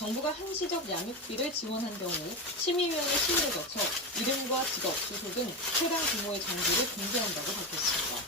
정부가 한시적 양육비를 지원한 경우 심의위원회 심의를 거쳐 이름과 직업, 주소 등 해당 부모의 정보를 공개한다고 밝혔습니다.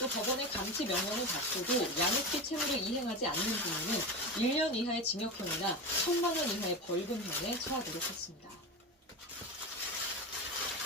또 법원의 감시 명령을 받고도 양육비 채무를 이행하지 않는 부모는 1년 이하의 징역형이나 1천만 원 이하의 벌금형에 처하도록 했습니다.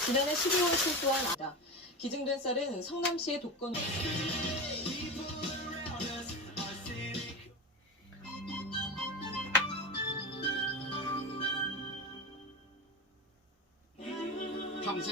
지난해 12월 출소한 아다. 기증된 쌀은 성남시의 독건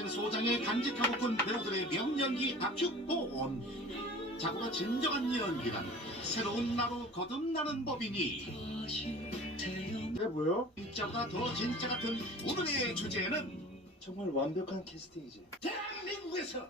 평생 소장에 간직하고픈 배우들의 명연기 다큐 보온 자구가 진정한 연기란 새로운 나로 거듭나는 법이니 이게 뭐요? 진짜보다 더 진짜 같은 오늘의 주제는 정말 완벽한 캐스팅이지. 대한민국에서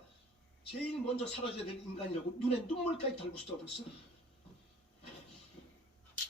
제일 먼저 사라져야 될 인간이라고 눈에 눈물까지 달고 써뒀어.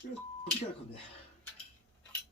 이거 어떻게 할 건데?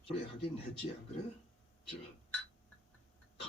그래 하긴 했지 안 그래? 제가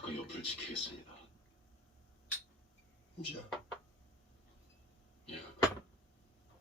가까이 옆을 지키겠습니다. 임시야 예, 가까이.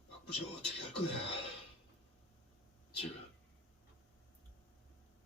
박 부장 어떻게 할 거야? 제가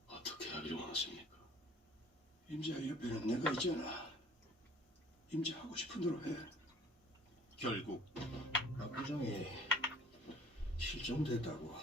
어떻게 하기를 원하십니까? 임시야 옆에는 내가 있잖아. 임시 하고 싶은 대로 해. 결국 박 부장이 실종됐다고.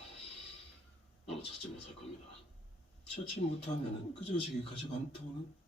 아마 찾지 못할 겁니다. 처치 못하면은 그 자식이 가져간 돈은?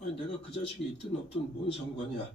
네. 아니 내가 그 자식이 있든 없든 뭔 상관이야.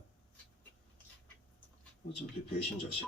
어차피 배신 자식.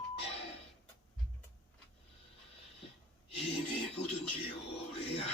이미 묻은 지 오래야.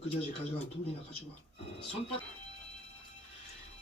그 자식 가져간 돈이나 가져와. 손바닥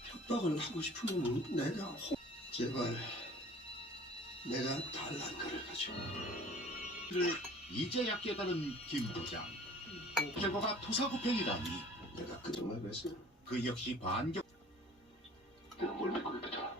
협박을 하고 싶으면 내가 호... 제발 내가 달란 거를 가지고. 를 이제야 깨달은 김 부장 결과가 토사구팽이라니 내가 그 정말 그랬어. 그 역시 반격 내가 뭘 믿고 있다.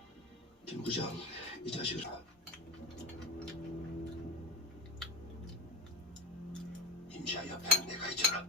김 부장, 이 자식아. 임자 옆에는 내가 있잖아.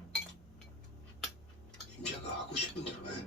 임자가 하고 싶은 대로 해.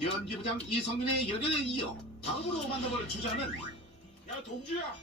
연기부장 이성민의 열연에 이어 다음으로 만나볼 주자는 야, 동주야!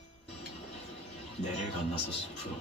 내를 건너서 숲으로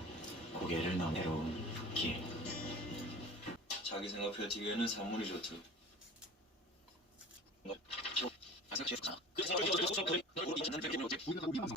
고개를 넘내려온 길 자기 생각 펼치기에는 산문이 좋죠. 우리가 우리 방송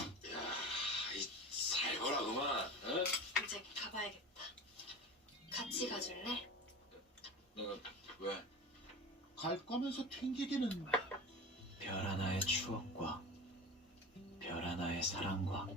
살벌하구만. 어? 이제 가봐야겠다. 같이 가줄래? 너가 왜? 갈 거면서 튕기기는 별 하나의 추억과 별 하나의 사랑과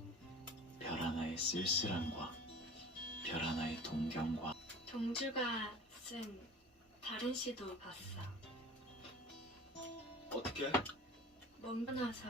별 하나의 쓸쓸함과 별 하나의 동경과 동주가 쓴 다른 시도 봤어. 어떻게? 먼 나서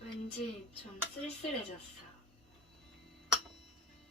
왠지 좀 쓸쓸해졌어.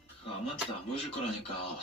그거 아무한테도 안 보여줄 거라니까.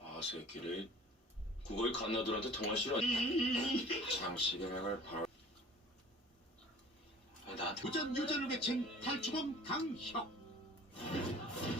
아 새끼를 그걸 갓나들한테 통화 싫어. 장식의 맥을 바로. 아, 나한테 도전 유전을 외친 탈주범 강혁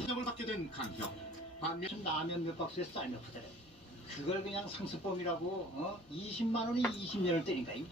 인정을 받게 된 강혁 반면 라면 몇 박스에 쌀몇 푸대래. 그걸 그냥 상습범이라고 어? 20만 원이 20년을 때린가 이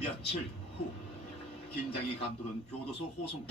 며칠 후 긴장이 감도는 교도소 호송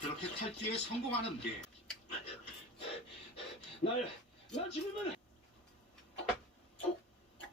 그렇게 탈주에 성공하는데 날, 날 지금은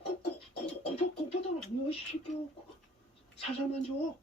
꼭꼭꼭꼭꼭 꼭받아라. 이 새끼야. 살살만 줘.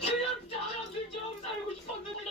그냥 살고 싶었는데.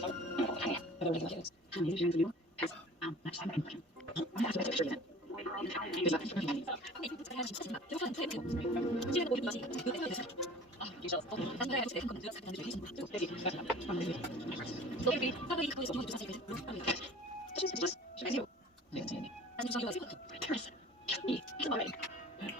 But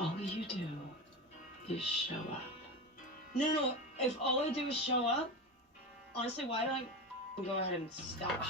all you do is show up. No, no, if all I do is show up, honestly, why don't I go ahead and stop?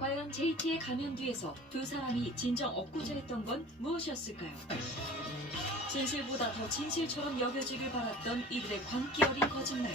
과연 JT의 가면 뒤에서 두 사람이 진정 엇구져 했던 건 무엇이었을까요? 진실보다 더 진실처럼 여겨지길 바랐던 이들의 광기 어린 거짓말.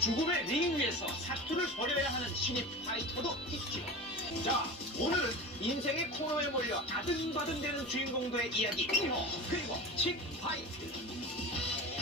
죽음의 링 위에서 사투를 벌여야 하는 신입 파이터도 있지요. 자, 오늘은 인생의 코너에 몰려 아등바등 되는 주인공들의 이야기 그리고 그리고 칙 파이트.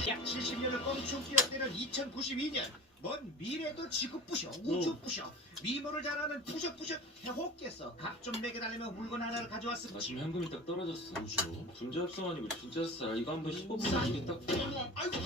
약 70년을 껑충 뛰어대는 2092년 먼 미래도 지구 부셔 우주 부셔 미모를 잘하는 부셔 부셔 해혹께서 각종 맥에 달리며 물건 하나를 가져왔습니다. 마침 현금이 딱 떨어졌어. 뭐죠? 분자 합성 아니고 진짜 쌀. 이거 한번 15분 이게 딱. 아이고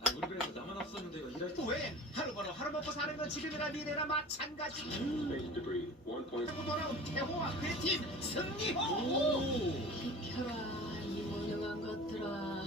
아 우리 배에서 나만 없었는데 이거 일할 때. 왜 하루 벌어 하루 먹고 사는 건 지금이나 미래나 마찬가지. 그리고 돌아온 태호와 그의 팀 승리호. 비켜라 이 무능한 것들아.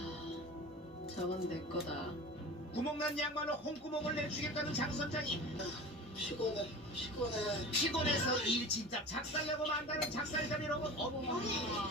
저건 내 거다. 구멍난 양말로 홍구멍을 내주겠다는 장 선장이 피곤해 피곤해 피곤해서 일 진짜 작살내고 만다는 작살잡이 로봇 업무이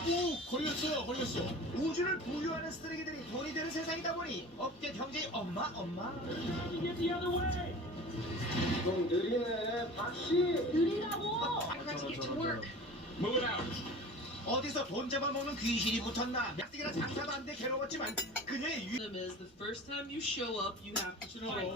오 걸렸어요 걸렸어. 우주를 부유하는 쓰레기들이 돈이 되는 세상이다 보니 업계 경제의 엄마 엄마 좀 느리네 박씨 Move out. 어디서 돈 잡아먹는 귀신이 붙었나 약득이나 장사도 안돼 괴로웠지만 그녀의 유... is the first time you show up, you have to fight.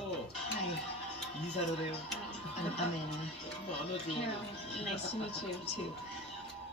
인사를 해요 I'm, I'm Anna. 한번 안아줘. Carol, nice to meet you too.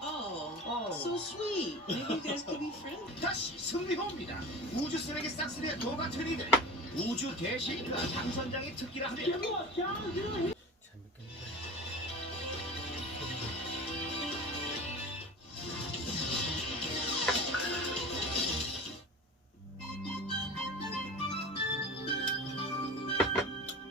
Oh, so sweet. Maybe you guys could be friends. 다시 승리호입니다 우주 쓰레기 싹쓸이의 도 같은 이들 우주 대신과 장 선장의 특기라 하면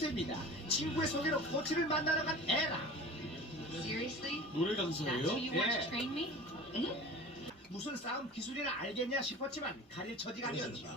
칩파이트입니다 친구의 소개로 코치를 만나러 간 에라 Seriously? 노래 That's 강사예요? who you want Yeah. to train me? 무슨 싸움 기술이나 알겠냐 싶었지만 가릴 처지가 아니었죠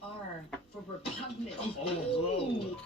R for repugnant. 어 뭐야?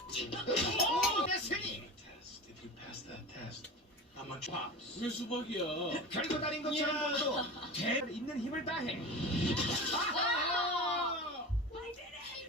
레슬링 If you pass that test, I'm a chops. 왜 수박이야? 별거 다닌 것처럼 보여도 개 있는 힘을 다해 아하!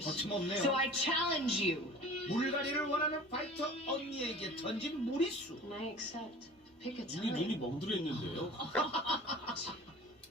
거침없네요 So I challenge you. 물갈이를 원하는 파이터 언니에게 던진 무리수 And I accept. Pick a 눈이 눈이 time. 멍들했는데요.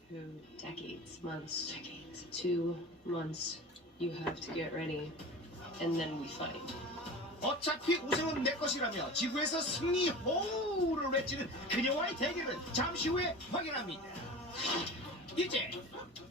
Two decades, months, decades. Two months. You have to get ready, and then we fight. 어차피 우승은 내 것이라며 지구에서 승리 호우를 외치는 그녀와의 대결은 잠시 후에 확인합니다 이제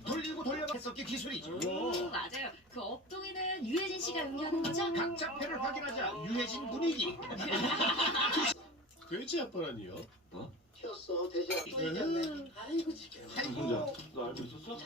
돌리고 돌려가 해석기 기술이죠 오, 맞아요. 그 업동에는 유해진 씨가 연기하는 거죠? 각자 패를 확인하자 유해진 분위기 돼지 아빠라니요? 튀었어 돼지 아빠 얘기했네 아이고 지겨워 아이고 너 알고 있었어?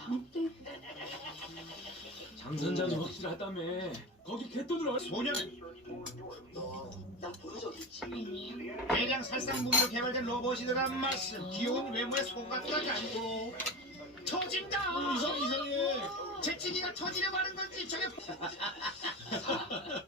장 선장이 확실하다며. 거기 개돈을 얼. 소녀는 너나 본적 있지? 대량 살상 무기로 개발된 로봇이더란 말씀 귀여운 외모에 속가까지 않고 터진다 이상 이상해. 재치기가 터지려고 하는 건지 저게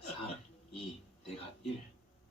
3, 2, 내가 1.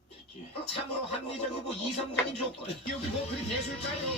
됐지? 참으로 합리적이고 이성적인 조건 여기 뭐 그리 대수일까요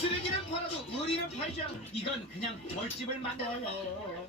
쓰레기는 팔아도 의리는 팔자 이건 그냥 벌집을 만들어요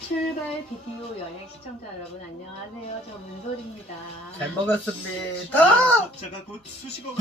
출발 비디오 여행 시청자 여러분 안녕하세요. 저 문솔입니다. 잘 먹었습니다. 제가 곧 수식어.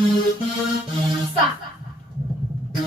Stop. Yo,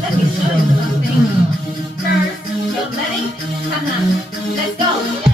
let me show you something. First, you're letting. Haha. Uh-huh. Let's go.